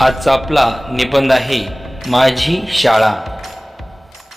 आजचा आपला निबंध आहे माझी शाळा.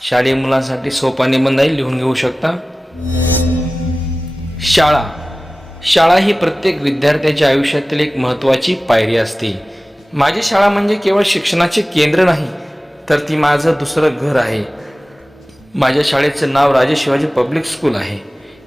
शालेय मुलांसाठी सोपा निबंध आहे लिहून घेऊ शकता. शाळा. शाळा ही प्रत्येक विद्यार्थ्याच्या आयुष्यातील एक महत्त्वाची पायरी असते. माझी शाळा म्हणजे केवळ शिक्षणाचे केंद्र नाही तर ती माझं दुसरं घर आहे. माझ्या शाळेचं नाव राजे शिवाजी पब्लिक स्कूल आहे.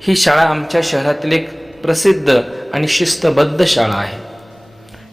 ही शाळा आमच्या शहरातील एक प्रसिद्ध आणि शिस्तबद्ध शाळा आहे.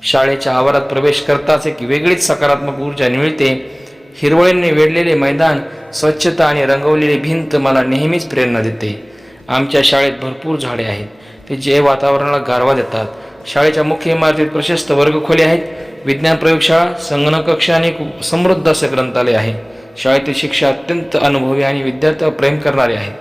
शाळेच्या आवारात प्रवेश करताच एक वेगळीच सकारात्मक ऊर्जा मिळते हिरवळीने वेढलेले मैदान स्वच्छता आणि रंगवलेली भिंत मला नेहमीच प्रेरणा देते. आमच्या शाळेत भरपूर झाडे आहेत. ते जे वातावरणाला गारवा देतात. शाळेच्या मुख्य इमारतीत प्रशस्त वर्गखोली आहेत. विज्ञान प्रयोगशाळा संगणक कक्ष आणि एक समृद्ध असं ग्रंथालय आहे. शाळेतील शिक्षा अत्यंत अनुभवी आणि विद्यार्थ्यावर प्रेम करणारे आहेत.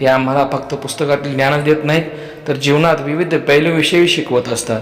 ते आम्हाला फक्त पुस्तकातील ज्ञानच देत नाहीत तर जीवनात विविध पैलूविषयी शिकवत असतात.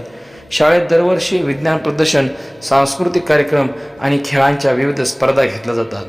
शाळेत दरवर्षी विज्ञान प्रदर्शन सांस्कृतिक कार्यक्रम आणि खेळांच्या विविध स्पर्धा घेतल्या जातात.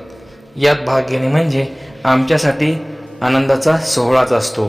यात भाग घेणे म्हणजे आमच्यासाठी आनंदाचा सोहळाच असतो.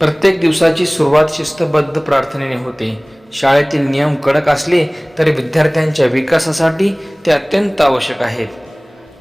प्रत्येक दिवसाची सुरुवात शिस्तबद्ध प्रार्थनेने होते. शाळेतील नियम कडक असले तरी विद्यार्थ्यांच्या विकासासाठी ते अत्यंत आवश्यक आहेत.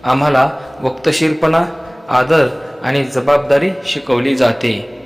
आम्हाला वक्तशीरपणा आदर आणि जबाबदारी शिकवली जाते.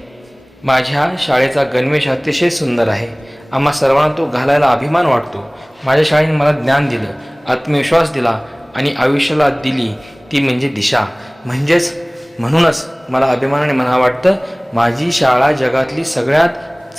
माझ्या शाळेचा गणवेश अतिशय सुंदर आहे. आम्हा सर्वांना तो घालायला अभिमान वाटतो. माझ्या शाळेने मला ज्ञान दिलं आत्मविश्वास दिला आणि आयुष्याला दिली ती म्हणजे दिशा. म्हणजेच म्हणूनच मला अभिमानाने म्हणा वाटतं माझी शाळा जगातली सगळ्यात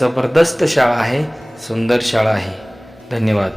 जबरदस्त शाळा आहे सुंदर शाळा आहे. धन्यवाद.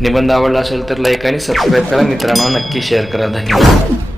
निबंध आवडला असेल तर लाईक आणि सबस्क्राईब करा. मित्रांनो नक्की शेअर करा. धन्यवाद.